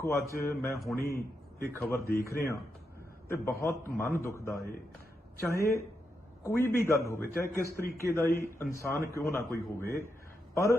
ਦੇਖੋ ਅੱਜ ਮੈਂ ਹੁਣੀ ਇਹ ਖਬਰ ਦੇਖ ਰਿਹਾ ਤੇ ਬਹੁਤ ਮਨ ਦੁਖਦਾ ਏ। ਚਾਹੇ ਕੋਈ ਵੀ ਗੱਲ ਹੋਵੇ, ਚਾਹੇ ਕਿਸ ਤਰੀਕੇ ਦਾ ਹੀ ਇਨਸਾਨ ਕਿਉਂ ਨਾ ਕੋਈ ਹੋਵੇ, ਪਰ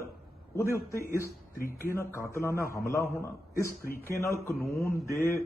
ਉਹਦੇ ਉੱਤੇ ਇਸ ਤਰੀਕੇ ਨਾਲ ਕਾਤਲਾਨਾ ਹਮਲਾ ਹੋਣਾ, ਇਸ ਤਰੀਕੇ ਨਾਲ ਕਾਨੂੰਨ ਦੇ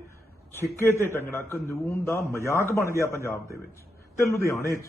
ਛਿੱਕੇ ਤੇ ਟੰਗਣਾ, ਕਾਨੂੰਨ ਦਾ ਮਜ਼ਾਕ ਬਣ ਗਿਆ ਪੰਜਾਬ ਦੇ ਵਿੱਚ ਤੇ ਲੁਧਿਆਣੇ 'ਚ।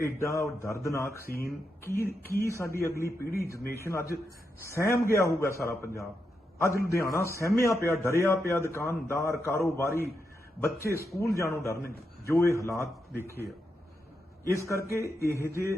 ਐਡਾ ਦਰਦਨਾਕ ਸੀਨ, ਕੀ ਕੀ ਸਾਡੀ ਅਗਲੀ ਪੀੜ੍ਹੀ, ਜਨਰੇਸ਼ਨ ਅੱਜ ਸਹਿਮ ਗਿਆ ਹੋਊਗਾ ਸਾਰਾ ਪੰਜਾਬ। ਅੱਜ ਲੁਧਿਆਣਾ ਸਹਿਮਿਆ ਪਿਆ, ਡਰਿਆ ਪਿਆ ਦੁਕਾਨਦਾਰ, ਕਾਰੋਬਾਰੀ, ਬੱਚੇ ਸਕੂਲ ਜਾਣੋਂ ਡਰਨਗੇ ਜੋ ਇਹ ਹਾਲਾਤ ਦੇਖੇ ਆ। ਇਸ ਕਰਕੇ ਇਹ ਜੇ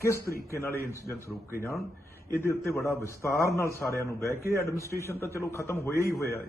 ਕਿਸ ਤਰੀਕੇ ਨਾਲ ਇਹ ਇਨਸੀਡੈਂਟਸ ਰੋਕੇ ਜਾਣ, ਇਹਦੇ ਉੱਤੇ ਬੜਾ ਵਿਸਤਾਰ ਨਾਲ ਸਾਰਿਆਂ ਨੂੰ ਬਹਿ ਕੇ ਐਡਮਿਨਿਸਟ੍ਰੇਸ਼ਨ ਤਾਂ ਚਲੋ ਖਤਮ ਹੋਇਆ ਹੀ ਹੋਇਆ ਹੈ,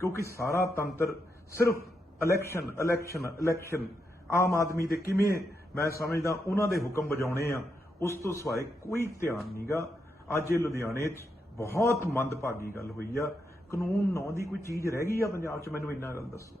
ਕਿਉਂਕਿ ਸਾਰਾ ਤੰਤਰ ਸਿਰਫ ਇਲੈਕਸ਼ਨ ਇਲੈਕਸ਼ਨ ਇਲੈਕਸ਼ਨ ਆਮ ਆਦਮੀ ਦੇ ਕਿਵੇਂ ਮੈਂ ਸਮਝਦਾ ਉਹਨਾਂ ਦੇ ਹੁਕਮ ਵਜਾਉਣੇ ਆ, ਉਸ ਤੋਂ ਸਿਵਾਏ ਕੋਈ ਧਿਆਨ ਨਹੀਂਗਾ ਅੱਜ ਇਹ ਲੁਧਿਆਣੇ 'ਚ ਬਹੁਤ ਮੰਦਭਾਗੀ ਗੱਲ ਹੋਈ ਆ। ਕਾਨੂੰਨ ਨਾਂ ਦੀ ਕੋਈ ਚੀਜ਼ ਰਹਿ ਗਈ ਆ ਪੰਜਾਬ 'ਚ? ਮੈਨੂੰ ਇੰਨਾ ਗੱਲ ਦੱਸੋ।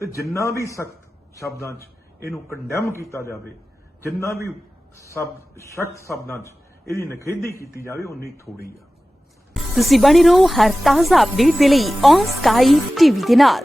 ਤੇ ਜਿੰਨਾ ਵੀ ਸਖਤ ਸ਼ਬਦਾਂ 'ਚ ਇਹਨੂੰ ਕੰਡੈਮ ਕੀਤਾ ਜਾਵੇ, ਜਿੰਨਾ ਵੀ ਸਭ ਸਖਤ ਸ਼ਬਦਾਂ 'ਚ ਇਹਦੀ ਨਖੇਦੀ ਕੀਤੀ ਜਾਵੇ ਉਨੀ ਥੋੜੀ ਆ। ਤੁਸੀਂ ਬਣੇ ਰਹੋ ਹਰ ਤਾਜ਼ਾ ਅਪਡੇਟ ਦੇ ਲਈ ਔਨ ਸਕਾਈ ਟੀਵੀ ਦੇ ਨਾਲ।